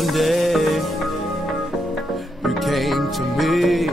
One day you came to me,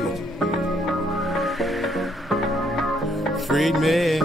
freed me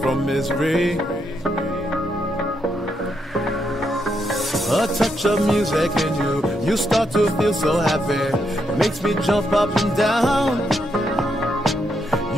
from misery. A touch of music in you, you start to feel so happy. Makes me jump up and down.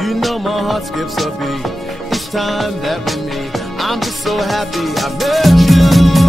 You know my heart skips a beat each time that we meet. I'm just so happy I met you.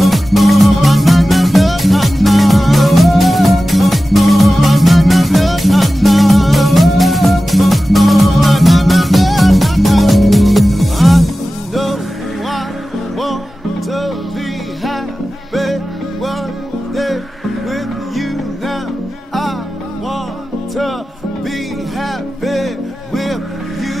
be happy with you,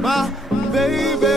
my baby.